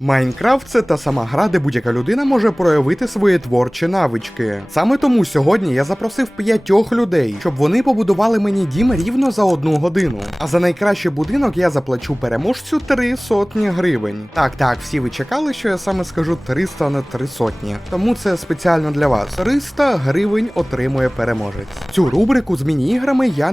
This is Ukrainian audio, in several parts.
Майнкрафт це та сама гра, де будь-яка людина може проявити свої творчі навички. Саме тому сьогодні я запросив п'ятьох людей, щоб вони побудували мені дім рівно за одну годину. А за найкращий будинок я заплачу переможцю три сотні гривень. Так, так, всі ви чекали, що я саме скажу 300, а не три сотні. Тому це спеціально для вас. 300 гривень отримує переможець. Цю рубрику з міні-іграми я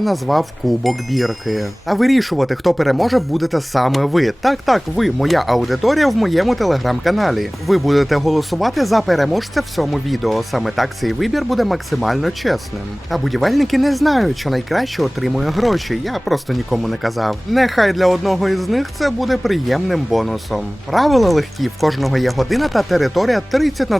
назвав Кубок бірки. А вирішувати, хто переможе, будете саме ви. Так, так, ви, моя аудиторія в моєму телеграм-каналі. Ви будете голосувати за переможця в цьому відео. Саме так цей вибір буде максимально чесним. Та будівельники не знають, що найкраще отримує гроші. Я просто нікому не казав. Нехай для одного із них це буде приємним бонусом. Правила легкі, в кожного є година та територія 30 на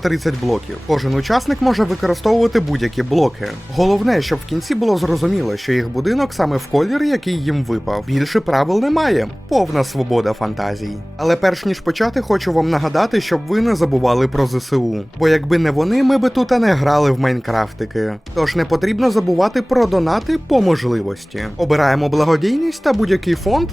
30 блоків. Кожен учасник може використовувати будь-які блоки. Головне, щоб в кінці було зрозуміло, що їх будинок саме в колір, який їм випав. Більше правил немає. Повна свобода фантазій. Але перш ніж почати, хочу вам нагадати, щоб ви не забували про ЗСУ. Бо якби не вони, ми би тут і не грали в Майнкрафтики. Тож не потрібно забувати про донати по можливості. Обираємо благодійність та будь-який фонд,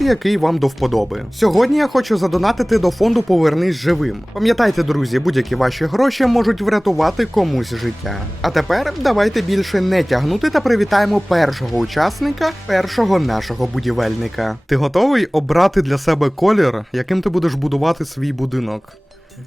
який вам до вподоби. Сьогодні я хочу задонатити до фонду Повернись живим. Пам'ятайте, друзі, будь-які ваші гроші можуть врятувати комусь життя. А тепер давайте більше не тягнути та привітаємо першого учасника, першого нашого будівельника. Ти готовий обрати для себе колір, яким ти будеш будувати свій будинок?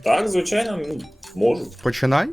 Так, звичайно, ну, можу. Починай.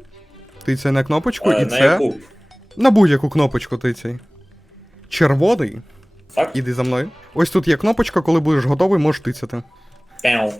Тицяй на кнопочку, а, і на це яку? на будь-яку кнопочку тицяй. Червоний. Так? Іди за мною. Ось тут є кнопочка, коли будеш готовий, можеш тицяти. Пяу.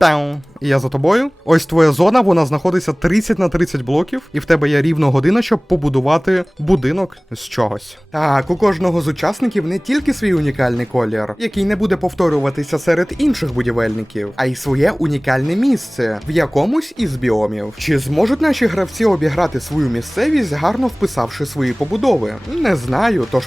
Тау. І я за тобою. Ось твоя зона, вона знаходиться 30 на 30 блоків, і в тебе є рівно година, щоб побудувати будинок з чогось. Так, у кожного з учасників не тільки свій унікальний колір, який не буде повторюватися серед інших будівельників, а й своє унікальне місце в якомусь із біомів. Чи зможуть наші гравці обіграти свою місцевість, гарно вписавши свої побудови? Не знаю, тож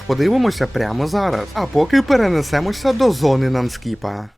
подивимося прямо зараз. А поки перенесемося до зони нанскіпа.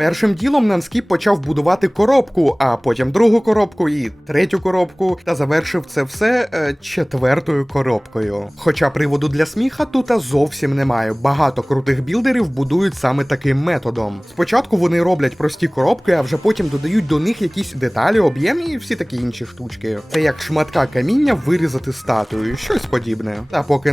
Першим ділом Нанскіп почав будувати коробку, а потім другу коробку і третю коробку, та завершив це все е, четвертою коробкою. Хоча приводу для сміха тут зовсім немає. Багато крутих білдерів будують саме таким методом. Спочатку вони роблять прості коробки, а вже потім додають до них якісь деталі, об'єм і всі такі інші штучки. Це як шматка каміння вирізати статую, щось подібне. Та поки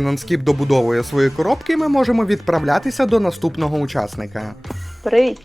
Нанскіп добудовує свої коробки, ми можемо відправлятися до наступного учасника. Привіт.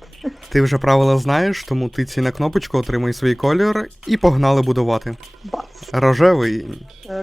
Ти вже правила знаєш, тому тиці на кнопочку, отримай свій колір і погнали будувати. Бац. Рожевий.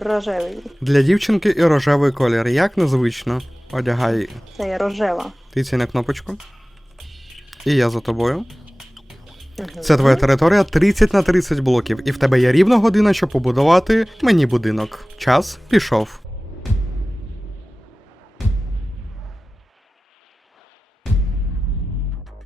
Рожевий. Для дівчинки і рожевий колір. Як незвично. Одягай Це є рожева. тиці на кнопочку. І я за тобою. Це твоя територія 30 на 30 блоків, і в тебе є рівна година, щоб побудувати мені будинок. Час пішов.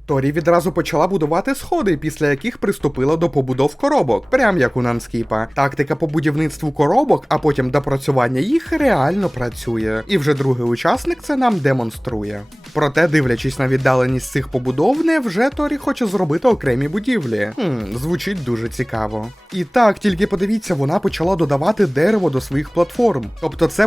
Торі відразу почала будувати сходи, після яких приступила до побудов коробок, прям як у Нанскіпа. Тактика по будівництву коробок, а потім допрацювання їх реально працює. І вже другий учасник це нам демонструє. Проте, дивлячись на віддаленість цих побудов, не вже Торі хоче зробити окремі будівлі. Хм, звучить дуже цікаво. І так, тільки подивіться, вона почала додавати дерево до своїх платформ. Тобто це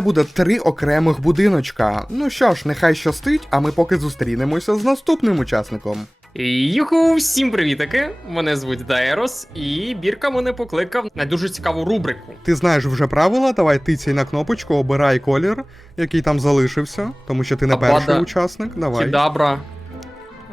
буде три окремих будиночка. Ну що ж, нехай щастить, а ми поки зустрінемося з наступним учасником. Юху, всім привітики! Мене звуть Дайрос, і Бірка мене покликав на дуже цікаву рубрику. Ти знаєш вже правила, давай тицяй на кнопочку, обирай колір, який там залишився, тому що ти не Абада. перший учасник. Давай. Кідабра.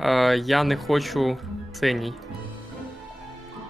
Е, я не хочу синій.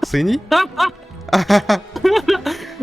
Синій?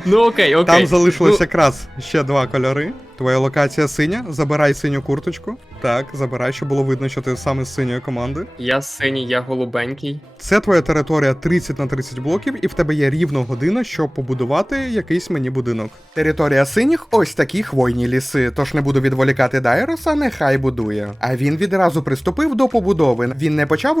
Ну окей, окей. Там залишилось Ну, якраз ще два кольори. Твоя локація синя, забирай синю курточку. Так, забирай, щоб було видно, що ти саме з синьої команди. я синій, я голубенький. Це твоя територія 30 на 30 блоків, і в тебе є рівно година, щоб побудувати якийсь мені будинок. Територія синіх ось такі хвойні ліси, тож не буду відволікати Дайроса, нехай будує. А він відразу приступив до побудови. Він не почав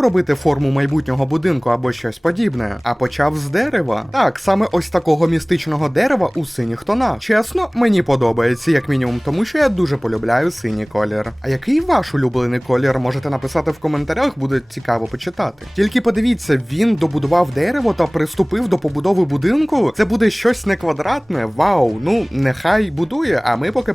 робити форму майбутнього будинку або щось подібне, а почав з дерева. Так, саме ось такого містичного дерева у синіх тонах. Чесно, мені подобається, як мінімум тому що я дуже полюбляю синій колір. А який ваш улюблений колір? Можете написати в коментарях, буде цікаво почитати. Тільки подивіться, він добудував дерево та приступив до побудови будинку. Це буде щось не квадратне. Вау, ну нехай будує. А ми поки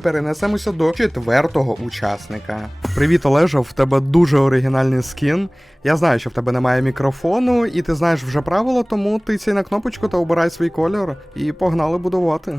перенесемося до четвертого учасника. Привіт, Олежа, в тебе дуже оригінальний скін. Я знаю, що в тебе немає мікрофону, і ти знаєш вже правила, тому тицяй на кнопочку та обирай свій кольор і погнали будувати.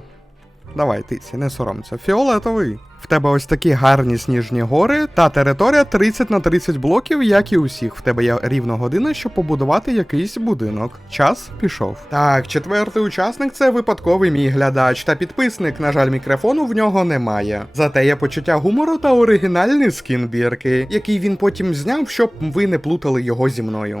Давай, тиці, не соромся. Фіолетовий. В тебе ось такі гарні сніжні гори, та територія 30 на 30 блоків, як і усіх. В тебе є рівно година, щоб побудувати якийсь будинок. Час пішов. Так, четвертий учасник це випадковий мій глядач та підписник. На жаль, мікрофону в нього немає. Зате є почуття гумору та оригінальний скін бірки, який він потім зняв, щоб ви не плутали його зі мною.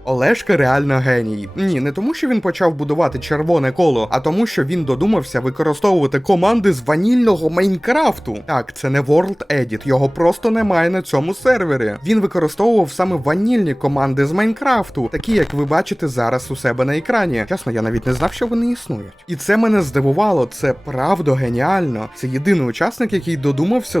Олешка реально геній. Ні, не тому, що він почав будувати червоне коло, а тому, що він додумався використовувати команди з ванільного Майнкрафту. Так, це не World Edit, його просто немає на цьому сервері. Він використовував саме ванільні команди з Майнкрафту, такі як ви бачите зараз у себе на екрані. Чесно, я навіть не знав, що вони існують. І це мене здивувало. Це правда геніально. Це єдиний учасник, який додумався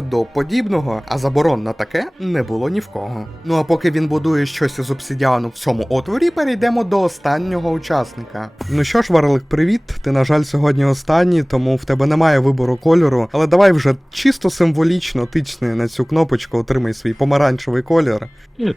до подібного, а заборон на таке не було ні в кого. Ну а поки він будує щось із обсидіану в цьому отворі, перейдемо до останнього учасника. Ну що ж, Варлик, привіт. Ти, на жаль, сьогодні останній, тому в тебе немає вибору кольору. Але давай вже чисто символічно тични на цю кнопочку, отримай свій помаранчевий колір.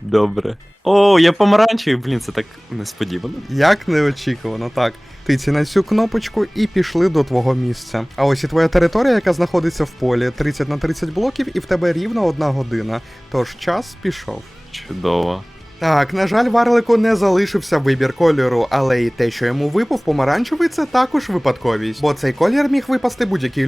Добре. О, я помаранчевий, блін, це так несподівано. Як неочікувано, так. Тиці на цю кнопочку і пішли до твого місця. А ось і твоя територія, яка знаходиться в полі, 30 на 30 блоків, і в тебе рівно одна година. Тож час пішов. Чудово. Так, на жаль, Варлику не залишився вибір кольору, але і те, що йому випав помаранчевий, це також випадковість, бо цей колір міг випасти будь-якій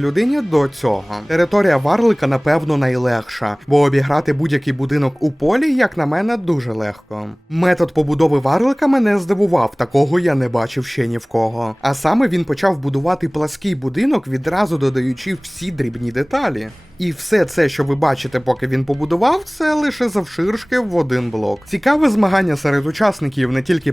людині до цього. Територія Варлика, напевно, найлегша, бо обіграти будь-який будинок у полі, як на мене, дуже легко. Метод побудови Варлика мене здивував, такого я не бачив ще ні в кого. А саме він почав будувати плаский будинок, відразу додаючи всі дрібні деталі. І все це, що ви бачите, поки він побудував, це лише завширшки в один блок. Цікаве змагання серед учасників не тільки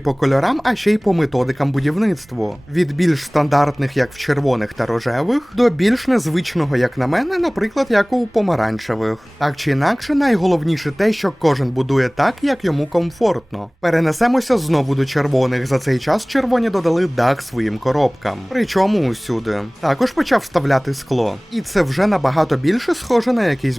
по кольорам, а ще й по методикам будівництва. Від більш стандартних, як в червоних та рожевих, до більш незвичного, як на мене, наприклад, як у помаранчевих. Так чи інакше, найголовніше те, що кожен будує так, як йому комфортно. Перенесемося знову до червоних. За цей час червоні додали дах своїм коробкам. Причому усюди. Також почав вставляти скло. І це вже набагато більше схоже на якийсь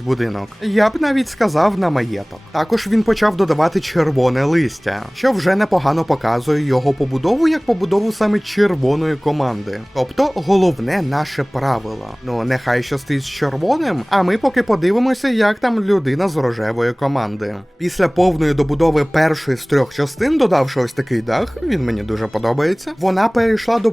будинок. Я б навіть сказав на маєток. Також він почав додавати червоне листя, що вже непогано показує його побудову як побудову саме червоної команди. Тобто головне наше правило. Ну нехай щастить з червоним, а ми поки подивимося, як там людина з рожевої команди. Після повної добудови першої з трьох частин, додавши ось такий дах, він мені дуже подобається. Вона перейшла до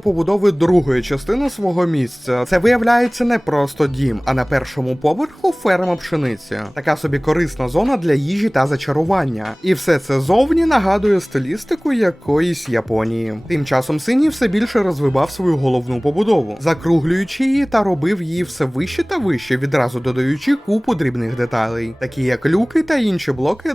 побудови другої частини свого місця. Це виявляється не просто дім, а на першому поверху ферма пшениці. Така собі корисна зона для їжі та зачарування. І все це зовні нагадує стилістику якоїсь Японії. Тим часом синій все більше розвивав свою головну побудову, закруглюючи її та робив її все вище та вище, відразу додаючи купу дрібних деталей, такі як люки та інші блоки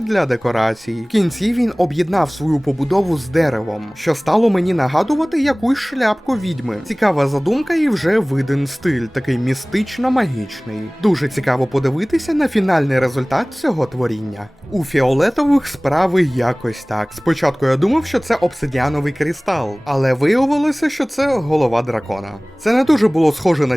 для декорацій. В кінці він об'єднав свою побудову з деревом, що стало мені нагадувати якусь шляпку відьми. Цікава задумка і вже виден стиль, такий містично-магічний. Дуже цікаво подивитися на фінальний результат цього творіння. У фіолетових справи якось так. Спочатку я думав, що це обсидіановий кристал, але виявилося, що це голова дракона. Це не дуже було схоже на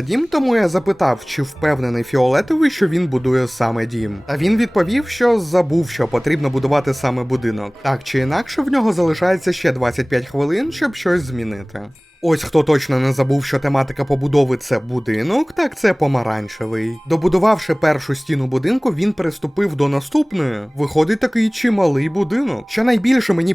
дім, тому я запитав, чи впевнений фіолетовий, що він будує саме дім. Та він відповів, що забув, що потрібно будувати саме будинок. Так чи інакше, в нього залишається ще 25 хвилин, щоб щось змінити. Ось хто точно не забув, що тематика побудови це будинок, так це помаранчевий. Добудувавши першу стіну будинку, він приступив до наступної. Виходить такий чималий будинок. Що найбільше мені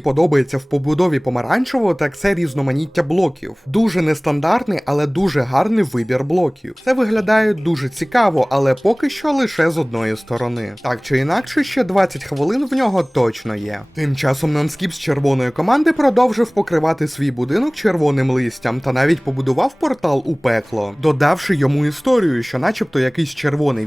подобається в побудові помаранчевого, так це різноманіття блоків. Дуже нестандартний, але дуже гарний вибір блоків. Це виглядає дуже цікаво, але поки що лише з одної сторони. Так чи інакше, ще 20 хвилин в нього точно є. Тим часом нонскіп з червоної команди продовжив покривати свій будинок червоним листям. Листям та навіть побудував портал у пекло, додавши йому історію, що начебто якийсь червоний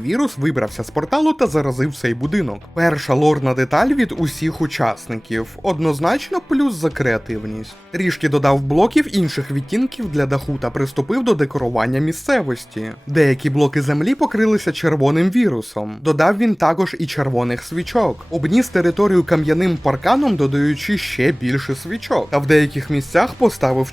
вірус вибрався з порталу та заразив цей будинок. Перша лорна деталь від усіх учасників, однозначно плюс за креативність. Трішки додав блоків інших відтінків для даху та приступив до декорування місцевості. Деякі блоки землі покрилися червоним вірусом. Додав він також і червоних свічок. Обніс територію кам'яним парканом, додаючи ще більше свічок. Та в деяких місцях поставив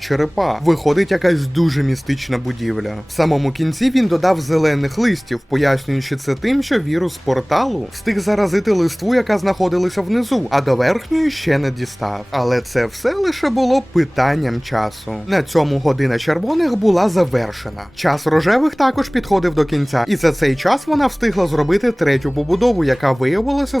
черепа. Виходить якась дуже містична будівля. В самому кінці він додав зелених листів, пояснюючи це тим, що вірус порталу встиг заразити листву, яка знаходилася внизу, а до верхньої ще не дістав. Але це все лише було питанням часу. На цьому година червоних була завершена. Час рожевих також підходив до кінця, і за цей час вона встигла зробити третю побудову, яка виявилася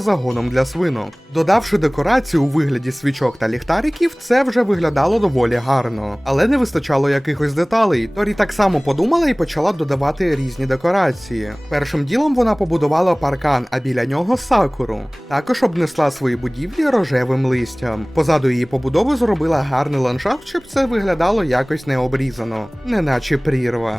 загоном для свинок. Додавши декорацію у вигляді свічок та ліхтариків, це вже виглядало доволі гарно, але не вистачало якихось деталей. Торі так само подумала і почала додавати різні декорації. Першим ділом вона побудувала паркан, а біля нього сакуру. Також обнесла свої будівлі рожевим листям. Позаду її побудови зробила гарний ландшафт, щоб це виглядало якось необрізано, неначе прірва.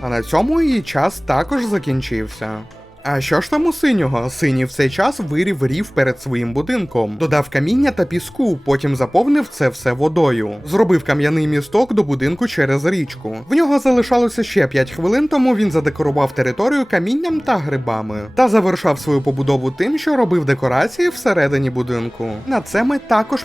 А на цьому її час також закінчився. А що ж там у синього? Синій в цей час вирів рів перед своїм будинком, додав каміння та піску, потім заповнив це все водою. Зробив кам'яний місток до будинку через річку. В нього залишалося ще 5 хвилин, тому він задекорував територію камінням та грибами. Та завершав свою побудову тим, що робив декорації всередині будинку. На це ми також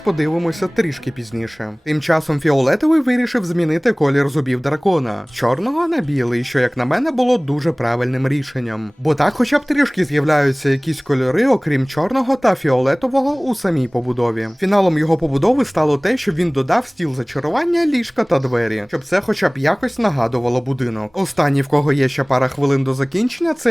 подивимося трішки пізніше. Тим часом фіолетовий вирішив змінити колір зубів дракона з чорного на білий, що, як на мене, було дуже правильним рішенням. Бо так хоча б трішки з'являються якісь кольори, окрім чорного та фіолетового у самій побудові. Фіналом його побудови стало те, що він додав стіл зачарування, ліжка та двері, щоб це хоча б якось нагадувало будинок. Останній, в кого є ще пара хвилин до закінчення, це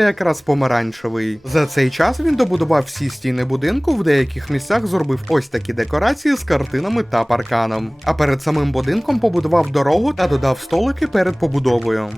якраз помаранчевий. За цей час він добудував всі стіни будинку, в деяких місцях зробив ось такі декорації з картинами та парканом. А перед самим будинком побудував дорогу та додав столики перед побудовою.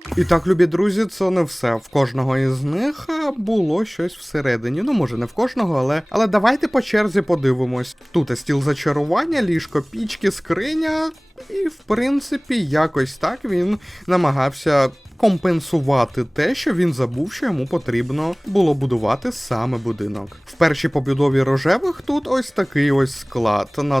І так, любі друзі, це не все. В кожного із них було щось всередині. Ну, може, не в кожного, але але давайте по черзі подивимось. Тут стіл зачарування, ліжко, пічки, скриня. І, в принципі, якось так він намагався компенсувати те, що він забув, що йому потрібно було будувати саме будинок. В першій побудові рожевих тут ось такий ось склад. На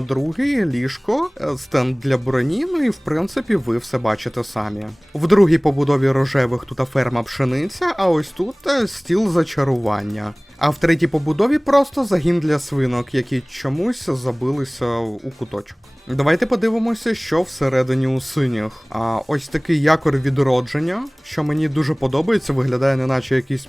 другий ліжко, е, стенд для броні. Ну і в принципі ви все бачите самі. В другій побудові рожевих тут ферма пшениця, а ось тут е, стіл зачарування. А в третій побудові просто загін для свинок, які чомусь забилися у куточок. Давайте подивимося, що всередині у синіх. А ось такий якор відродження, що мені дуже подобається, виглядає неначе якийсь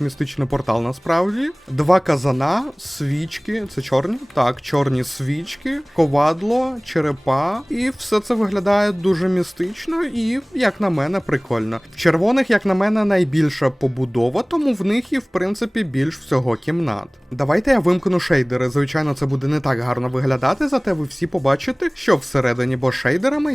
містичний портал насправді. Два казана, свічки, це чорні? Так, чорні свічки, ковадло, черепа, і все це виглядає дуже містично і, як на мене, прикольно. В червоних, як на мене, найбільша побудова, тому в них і в принципі більш всього кімнат. Давайте я вимкну шейдери. Звичайно, це буде не так гарно виглядати, зате ви всі побачите, що всередині, бо шейдерами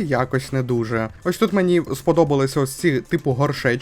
якось не дуже. Ось тут мені сподобалися ось ці типу горшечки.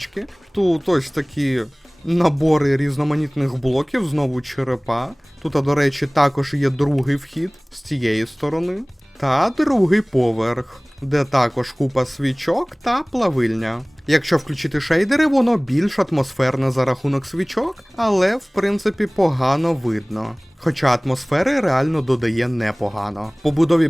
Тут ось такі. Набори різноманітних блоків, знову черепа. Тут, а, до речі, також є другий вхід з цієї сторони. Та другий поверх, де також купа свічок та плавильня. Якщо включити шейдери, воно більш атмосферне за рахунок свічок, але в принципі погано видно. Хоча атмосфери реально додає непогано. По будові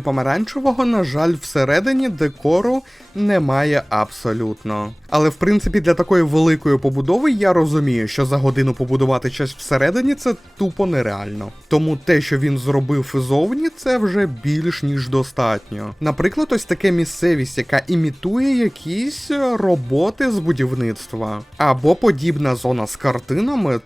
помаранчевого, на жаль, всередині декору немає абсолютно. Але в принципі для такої великої побудови я розумію, що за годину побудувати щось всередині це тупо нереально. Тому те, що він зробив зовні, це вже більш ніж достатньо. Наприклад, ось таке місцевість, яка імітує якісь роботи з будівництва, або подібна зона з картинами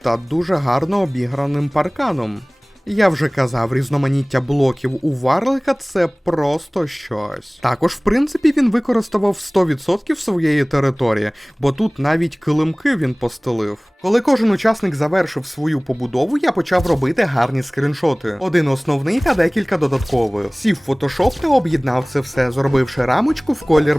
та дуже гарно обіграним парканом. Я вже казав, різноманіття блоків у Варлика це просто щось. Також, в принципі, він використовував 100% своєї території, бо тут навіть килимки він постелив. Коли кожен учасник завершив свою побудову, я почав робити гарні скріншоти. Один основний та декілька додаткових. Сів фотошоп та об'єднав це все, зробивши рамочку в колір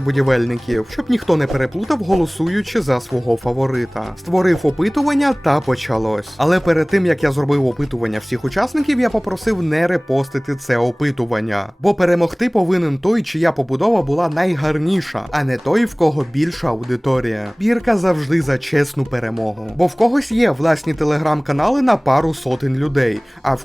будівельників, щоб ніхто не переплутав, голосуючи за свого фаворита. Створив опитування та почалось. Але перед тим як я зробив опитування всіх учасників, учасників я попросив не репостити це опитування, бо перемогти повинен той, чия побудова була найгарніша, а не той, в кого більша аудиторія. Бірка завжди за чесну перемогу. Бо в когось є власні телеграм-канали на пару сотень людей, а в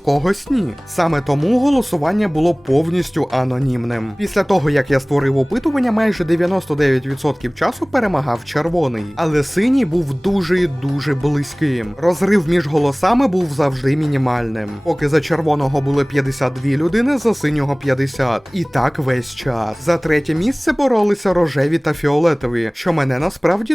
когось ні. Саме тому голосування було повністю анонімним. Після того, як я створив опитування, майже 99% часу перемагав червоний, але синій був дуже і дуже близьким. Розрив між голосами був завжди мінімальним. Поки за червоного було 52 людини, за синього 50. І так весь час. За третє місце боролися рожеві та фіолетові, що мене насправді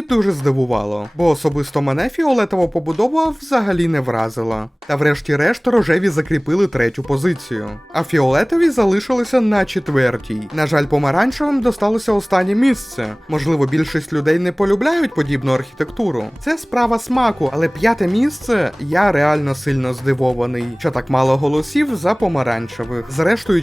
дуже здивувало, бо особисто мене фіолетова побудова взагалі не вразила. Та врешті-решт рожеві закріпили третю позицію, а фіолетові залишилися на четвертій. На жаль, помаранчевим досталося останнє місце. Можливо, більшість людей не полюбляють подібну архітектуру. Це справа смаку, але п'яте місце я реально сильно здивований, що так мало голосів за помаранчевих. Зрештою,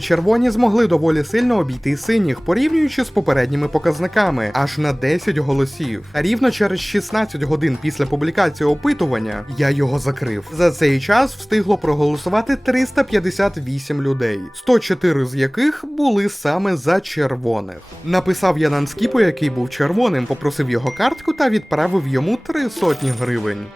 червоні змогли доволі сильно обійти синіх, порівнюючи з попередніми показниками, аж на 10 голосів. Та рівно через 16 годин після публікації опитування я його закрив. За цей час встигло проголосувати 358 людей, 104 з яких були саме за червоних. Написав я Нанскіпу, який був червоним, попросив його картку та відправив йому три сотні гривень.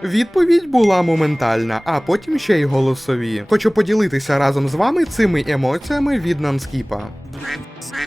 Відповідь була моментальна, а потім ще й голосові. Хочу поділитися разом з вами цими емоціями від Нанскіпа.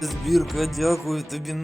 Збірка, дякую тобі.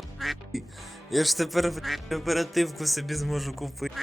Я ж тепер оперативку собі зможу купити.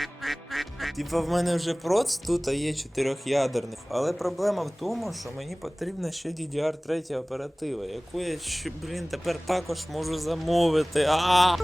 Типа в мене вже проц тут а є чотирьохядерний. Але проблема в тому, що мені потрібна ще DDR3 оператива, яку я блін, тепер також можу замовити. А!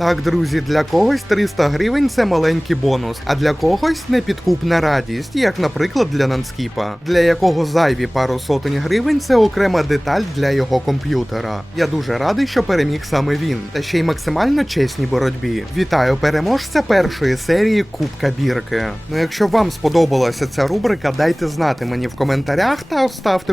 Так, друзі, для когось 300 гривень це маленький бонус, а для когось непідкупна радість, як, наприклад, для Нанскіпа, для якого зайві пару сотень гривень це окрема деталь для його комп'ютера. Я дуже радий, що переміг саме він, та ще й максимально чесній боротьбі. Вітаю переможця першої серії Кубка Бірки. Ну якщо вам сподобалася ця рубрика, дайте знати мені в коментарях та ставте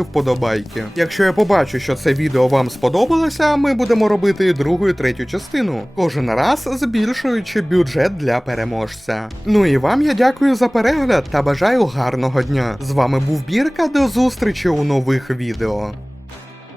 вподобайки. Якщо я побачу, що це відео вам сподобалося, ми будемо робити другу і третю частину. Кожен раз збільшуючи бюджет для переможця. Ну і вам я дякую за перегляд та бажаю гарного дня. З вами був Бірка, до зустрічі у нових відео.